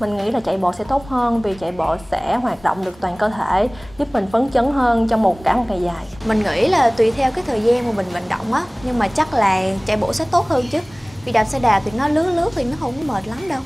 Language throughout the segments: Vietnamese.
mình nghĩ là chạy bộ sẽ tốt hơn vì chạy bộ sẽ hoạt động được toàn cơ thể giúp mình phấn chấn hơn trong một cả một ngày dài mình nghĩ là tùy theo cái thời gian mà mình vận động á nhưng mà chắc là chạy bộ sẽ tốt hơn chứ vì đạp xe đạp thì nó lướt lướt thì nó không có mệt lắm đâu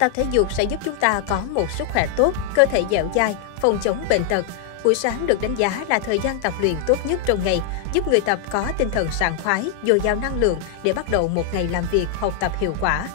Tập thể dục sẽ giúp chúng ta có một sức khỏe tốt, cơ thể dẻo dai, phòng chống bệnh tật. Buổi sáng được đánh giá là thời gian tập luyện tốt nhất trong ngày, giúp người tập có tinh thần sảng khoái, dồi dào năng lượng để bắt đầu một ngày làm việc, học tập hiệu quả.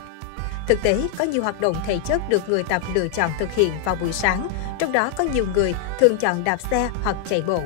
Thực tế, có nhiều hoạt động thể chất được người tập lựa chọn thực hiện vào buổi sáng, trong đó có nhiều người thường chọn đạp xe hoặc chạy bộ.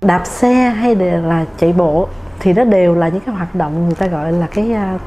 Đạp xe hay là chạy bộ thì nó đều là những cái hoạt động người ta gọi là cái à,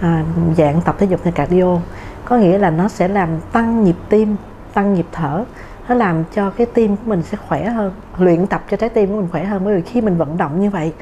à dạng tập thể dục hay cardio. Có nghĩa là nó sẽ làm tăng nhịp tim tăng nhịp thở. Nó làm cho cái tim của mình sẽ khỏe hơn luyện tập cho trái tim của mình khỏe hơn. Bởi vì khi mình vận động như vậy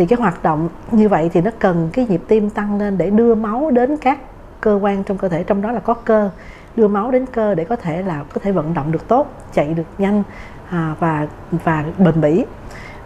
thì cái hoạt động như vậy thì nó cần cái nhịp tim tăng lên để đưa máu đến các cơ quan trong cơ thể. Trong đó là có cơ đưa máu đến cơ để có thể là có thể vận động được tốt chạy được nhanh à, và và bền bỉ.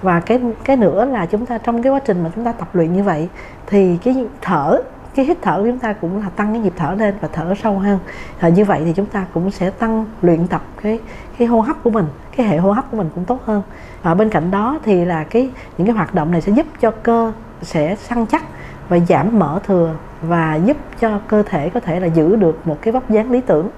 Và cái cái nữa là chúng ta trong cái quá trình mà chúng ta tập luyện như vậy thì cái thở cái hít thở của chúng ta cũng là tăng cái nhịp thở lên và thở sâu hơn. À, như vậy thì chúng ta cũng sẽ tăng luyện tập cái cái hô hấp của mình cái hệ hô hấp của mình cũng tốt hơn. À, bên cạnh đó thì là cái những cái hoạt động này sẽ giúp cho cơ sẽ săn chắc và giảm mỡ thừa và giúp cho cơ thể có thể là giữ được một cái vóc dáng lý tưởng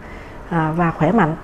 à, và khỏe mạnh.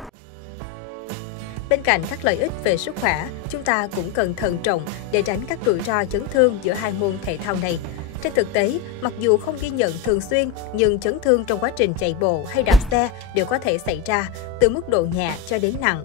Bên cạnh các lợi ích về sức khỏe, chúng ta cũng cần thận trọng để tránh các rủi ro chấn thương giữa hai môn thể thao này. Trên thực tế, mặc dù không ghi nhận thường xuyên, nhưng chấn thương trong quá trình chạy bộ hay đạp xe đều có thể xảy ra, từ mức độ nhẹ cho đến nặng.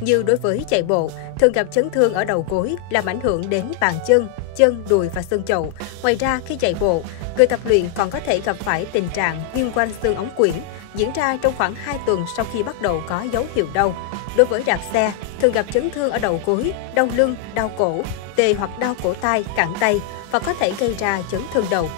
Như đối với chạy bộ, thường gặp chấn thương ở đầu gối làm ảnh hưởng đến bàn chân, chân, đùi và xương chậu. Ngoài ra, khi chạy bộ, người tập luyện còn có thể gặp phải tình trạng viêm quanh xương ống quyển, diễn ra trong khoảng 2 tuần sau khi bắt đầu có dấu hiệu đau. Đối với đạp xe, thường gặp chấn thương ở đầu gối, đau lưng, đau cổ, tê hoặc đau cổ tay, cẳng tay và có thể gây ra chấn thương đầu.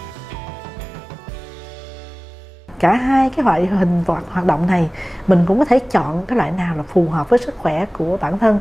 Cả hai cái loại hình hoạt động này, mình cũng có thể chọn cái loại nào là phù hợp với sức khỏe của bản thân.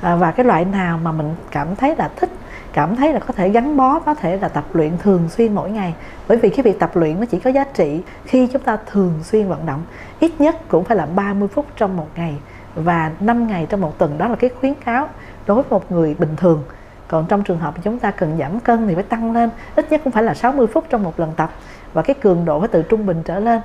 À, và cái loại nào mà mình cảm thấy là thích, cảm thấy là có thể gắn bó, có thể là tập luyện thường xuyên mỗi ngày. Bởi vì cái việc tập luyện nó chỉ có giá trị khi chúng ta thường xuyên vận động, ít nhất cũng phải là 30 phút trong một ngày và 5 ngày trong một tuần. Đó là cái khuyến cáo đối với một người bình thường còn trong trường hợp chúng ta cần giảm cân thì phải tăng lên ít nhất cũng phải là 60 phút trong một lần tập và cái cường độ phải từ trung bình trở lên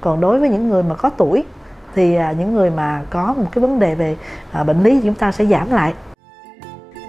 còn đối với những người mà có tuổi thì à, những người mà có một cái vấn đề về à, bệnh lý thì chúng ta sẽ giảm lại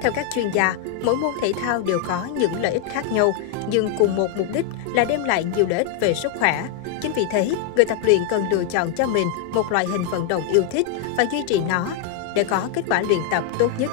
theo các chuyên gia, mỗi môn thể thao đều có những lợi ích khác nhau, nhưng cùng một mục đích là đem lại nhiều lợi ích về sức khỏe. Chính vì thế, người tập luyện cần lựa chọn cho mình một loại hình vận động yêu thích và duy trì nó để có kết quả luyện tập tốt nhất.